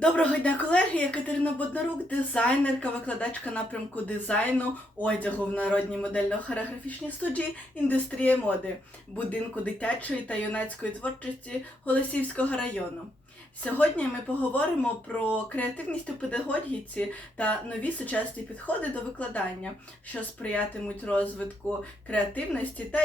Доброго дня, колеги! Я Катерина Боднарук, дизайнерка, викладачка напрямку дизайну одягу в народній модельно-хореографічній студії індустрія моди, будинку дитячої та юнацької творчості Голосівського району. Сьогодні ми поговоримо про креативність у педагогіці та нові сучасні підходи до викладання, що сприятимуть розвитку креативності та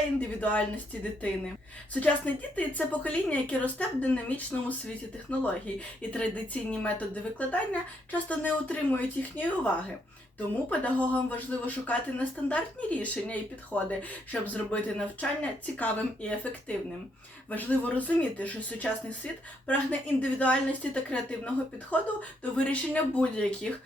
індивідуальності дитини. Сучасні діти це покоління, яке росте в динамічному світі технологій, і традиційні методи викладання часто не утримують їхньої уваги. Тому педагогам важливо шукати нестандартні рішення і підходи, щоб зробити навчання цікавим і ефективним. Важливо розуміти, що сучасний світ прагне індивідуальності та креативного підходу до вирішення будь-яких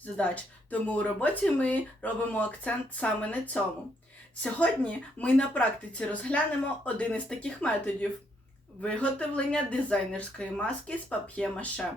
задач. Тому у роботі ми робимо акцент саме на цьому. Сьогодні ми на практиці розглянемо один із таких методів виготовлення дизайнерської маски з пап'є-маше.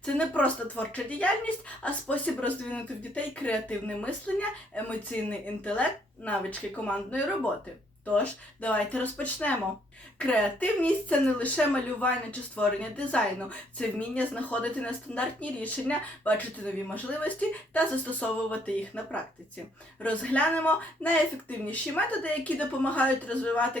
Це не просто творча діяльність, а спосіб розвинути в дітей креативне мислення, емоційний інтелект, навички командної роботи. Тож, давайте розпочнемо. Креативність це не лише малювання чи створення дизайну, це вміння знаходити нестандартні рішення, бачити нові можливості та застосовувати їх на практиці. Розглянемо найефективніші методи, які допомагають розвивати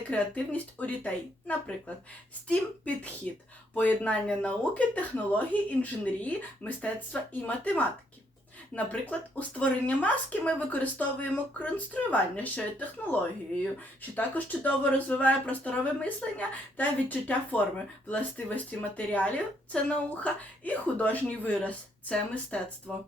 креативність у дітей. Наприклад, STEAM підхід поєднання науки, технологій, інженерії, мистецтва і математики. Наприклад, у створенні маски ми використовуємо конструювання, що є технологією, що також чудово розвиває просторове мислення та відчуття форми, властивості матеріалів це наука, і художній вираз це мистецтво.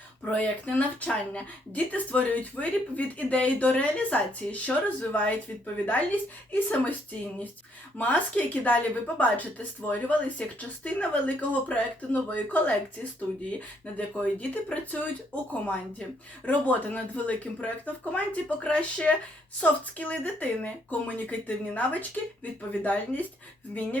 Проєктне навчання. Діти створюють виріб від ідеї до реалізації, що розвивають відповідальність і самостійність. Маски, які далі ви побачите, створювалися як частина великого проєкту нової колекції студії, над якою діти працюють у команді. Робота над великим проєктом в команді покращує софт-скіли дитини, комунікативні навички, відповідальність, вміння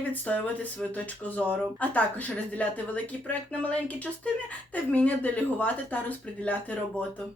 відстоювати свою точку зору, а також розділяти великий проєкт на маленькі частини та вміння делегувати та розподіляти роботу.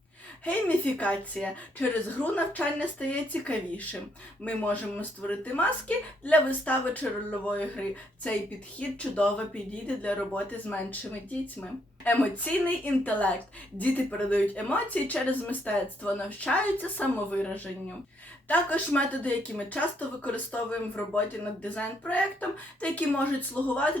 Гейміфікація через гру навчання стає цікавішим. Ми можемо створити маски для вистави чи рольової гри. Цей підхід чудово підійде для роботи з меншими дітьми. Емоційний інтелект. Діти передають емоції через мистецтво, навчаються самовираженню. Також методи, які ми часто використовуємо в роботі над дизайн-проектом, та які можуть слугувати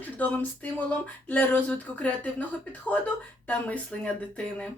чудовим стимулом для розвитку креативного підходу та мислення дитини.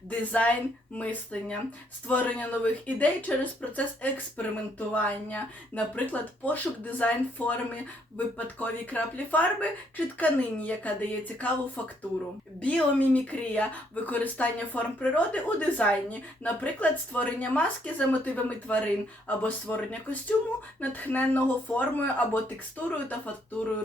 Дизайн мислення, створення нових ідей через процес експериментування, наприклад, пошук дизайн форми, випадкові краплі фарби чи тканині, яка дає цікаву фактуру. Біомімікрія використання форм природи у дизайні, наприклад, створення маски за мотивами тварин або створення костюму, натхненного формою або текстурою та фактурою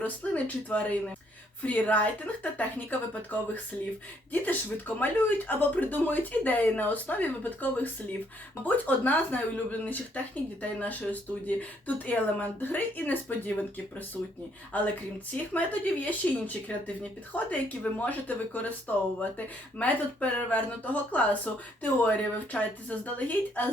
рослини чи тварини. Фрірайтинг та техніка випадкових слів. Діти швидко малюють або придумують ідеї на основі випадкових слів. Мабуть, одна з найулюбленіших технік дітей нашої студії. Тут і елемент гри, і несподіванки присутні. Але крім цих методів, є ще інші креативні підходи, які ви можете використовувати. Метод перевернутого класу. Теорія вивчаєте заздалегідь, а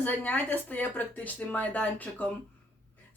заняття стає практичним майданчиком.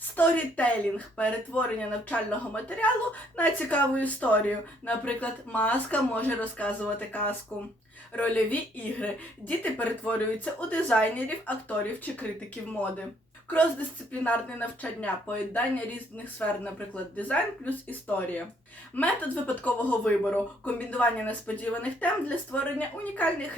Сторітелінг перетворення навчального матеріалу на цікаву історію. Наприклад, маска може розказувати казку. Рольові ігри. Діти перетворюються у дизайнерів, акторів чи критиків моди. Кросдисциплінарне навчання, поєднання різних сфер, наприклад, дизайн плюс історія. Метод випадкового вибору, комбінування несподіваних тем для створення унікальних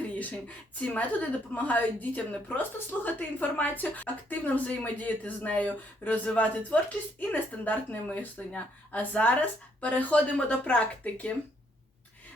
рішень. Ці методи допомагають дітям не просто слухати інформацію, активно взаємодіяти з нею, розвивати творчість і нестандартне мислення. А зараз переходимо до практики.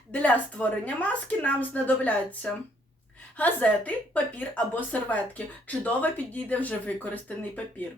Для створення маски нам знадобляться газети, папір або серветки. Чудово підійде вже використаний папір.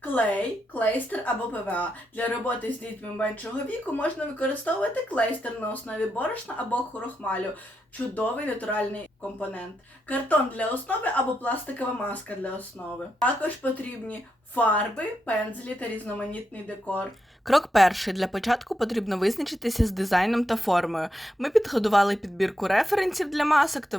Клей, клейстер або ПВА. Для роботи з дітьми меншого віку можна використовувати клейстер на основі борошна або хурохмалю. Чудовий натуральний компонент. Картон для основи або пластикова маска для основи. Також потрібні фарби, пензлі та різноманітний декор. Крок перший. Для початку потрібно визначитися з дизайном та формою. Ми підготували підбірку референсів для масок та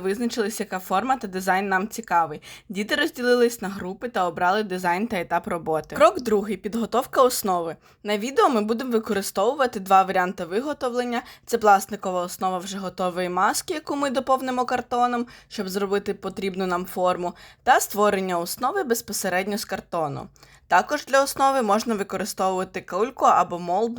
визначилися, яка форма та дизайн нам цікавий. Діти розділились на групи та обрали дизайн та етап роботи. Крок другий підготовка основи. На відео ми будемо використовувати два варіанти виготовлення: це пластикова основа вже готової маски, яку ми доповнимо картоном, щоб зробити потрібну нам форму, та створення основи безпосередньо з картону. Також для основи можна використовувати кульку або молд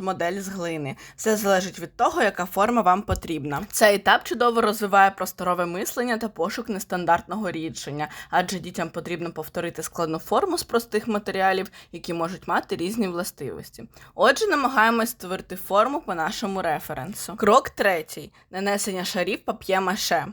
модель з глини. Все залежить від того, яка форма вам потрібна. Цей етап чудово розвиває просторове мислення та пошук нестандартного рішення, адже дітям потрібно повторити складну форму з простих матеріалів, які можуть мати різні властивості. Отже, намагаємось створити форму по нашому референсу. Крок третій: нанесення шарів пап'є-маше.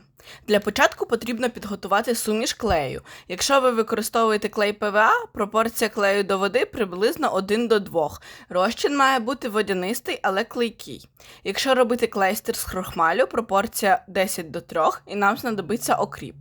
Для початку потрібно підготувати суміш клею. Якщо ви використовуєте клей ПВА, пропорція клею до води приблизно 1 до 2. Розчин має бути водянистий, але клейкий. Якщо робити клейстер з крохмалю, пропорція 10 до 3 і нам знадобиться окріп.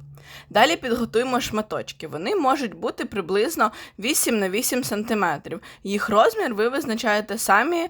Далі підготуємо шматочки. Вони можуть бути приблизно 8 на 8 см. Їх розмір ви визначаєте самі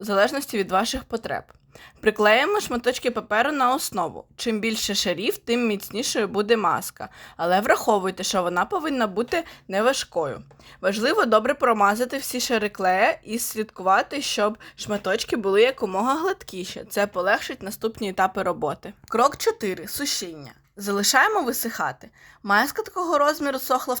в залежності від ваших потреб. Приклеїмо шматочки паперу на основу. Чим більше шарів, тим міцнішою буде маска. Але враховуйте, що вона повинна бути неважкою. Важливо добре промазати всі шари клея і слідкувати, щоб шматочки були якомога гладкіші. Це полегшить наступні етапи роботи. Крок 4. Сушіння. Залишаємо висихати. Маска такого розміру сохла в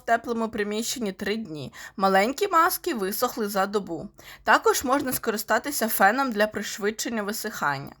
теплому приміщенні 3 дні. Маленькі маски висохли за добу. Також можна скористатися феном для пришвидшення висихання.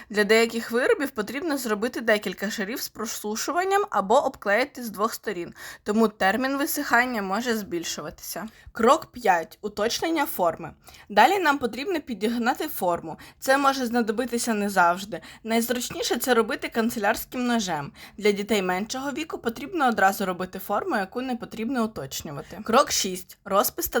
Для деяких виробів потрібно зробити декілька шарів з просушуванням або обклеїти з двох сторін, тому термін висихання може збільшуватися. Крок 5. Уточнення форми. Далі нам потрібно підігнати форму. Це може знадобитися не завжди. Найзручніше це робити канцелярським ножем. Для дітей меншого віку потрібно одразу робити форму, яку не потрібно уточнювати. Крок 6. Розпис та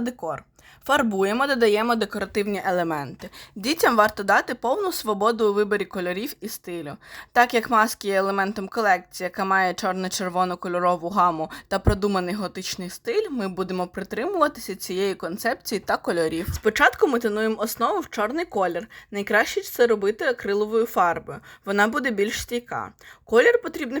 декор. Фарбуємо, додаємо декоративні елементи. Дітям варто дати повну свободу у виборі кольорів і стилю. Так як маски є елементом колекції, яка має чорно-червону кольорову гаму та продуманий готичний стиль, ми будемо притримуватися цієї концепції та кольорів. Спочатку ми тонуємо основу в чорний колір. Найкраще це робити акриловою фарбою. Вона буде більш стійка. Колір потрібно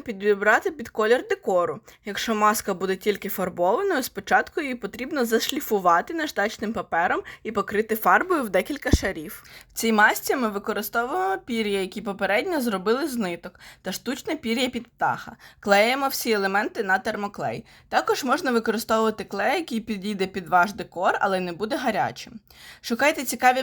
підібрати під колір декору. Якщо маска буде тільки фарбованою, спочатку її потрібно зашліфувати наждачним папером і покрити фарбою в декілька шарів. В цій масці ми використовуємо пір'я, які попередньо зробили з ниток, та штучне пір'я під птаха. Клеїмо всі елементи на термоклей. Також можна використовувати клей, який підійде під ваш декор, але не буде гарячим. Шукайте цікаві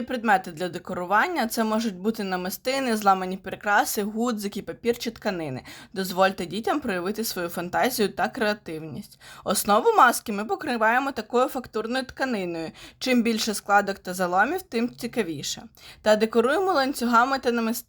предмети для декорування. Це можуть бути намистини, зламані прикраси, гудзики, папір чи тканини. Дозвольте дітям проявити свою фантазію та креативність. Основу маски ми покриваємо такою фактурною тканиною. Чим більше складок та заломів, тим цікавіше. Та декоруємо ланцюгами та намистинами.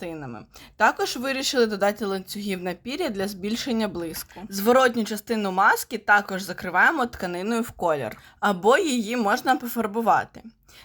Також вирішили додати ланцюгів на пір'я для збільшення блиску. Зворотню частину маски також закриваємо тканиною в колір, або її можна пофарбувати.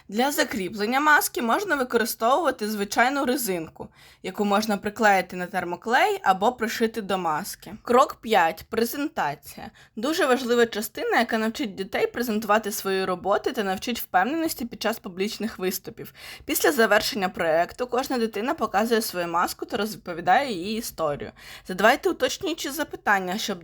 Для закріплення маски можна використовувати звичайну резинку, яку можна приклеїти на термоклей або пришити до маски. Крок 5. Презентація. Дуже важлива частина, яка навчить дітей презентувати свої роботи та навчить впевненості під час публічних виступів. Після завершення проєкту кожна дитина показує свою маску та розповідає її історію. Задавайте уточнюючі запитання, щоб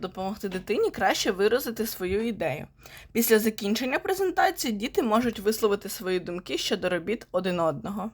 допомогти дитині краще виразити свою ідею. Після закінчення презентації діти можуть висловити свої думки щодо робіт один одного.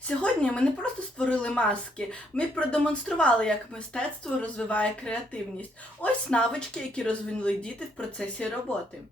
Сьогодні ми не просто створили маски, ми продемонстрували, як мистецтво розвиває креативність. Ось навички, які розвинули діти в процесі роботи.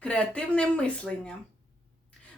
Креативне мислення.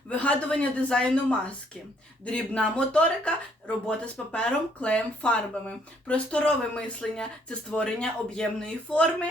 Вигадування дизайну маски, дрібна моторика, робота з папером, клеєм, фарбами, просторове мислення це створення об'ємної форми,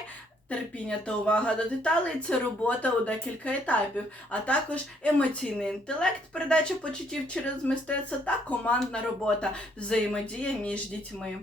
терпіння та увага до деталей це робота у декілька етапів, а також емоційний інтелект, передача почуттів через мистецтво та командна робота, взаємодія між дітьми.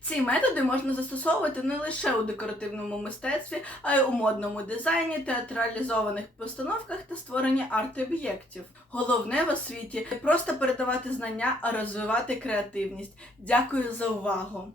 Ці методи можна застосовувати не лише у декоративному мистецтві, а й у модному дизайні, театралізованих постановках та створенні арт-об'єктів. Головне в освіті просто передавати знання, а розвивати креативність. Дякую за увагу!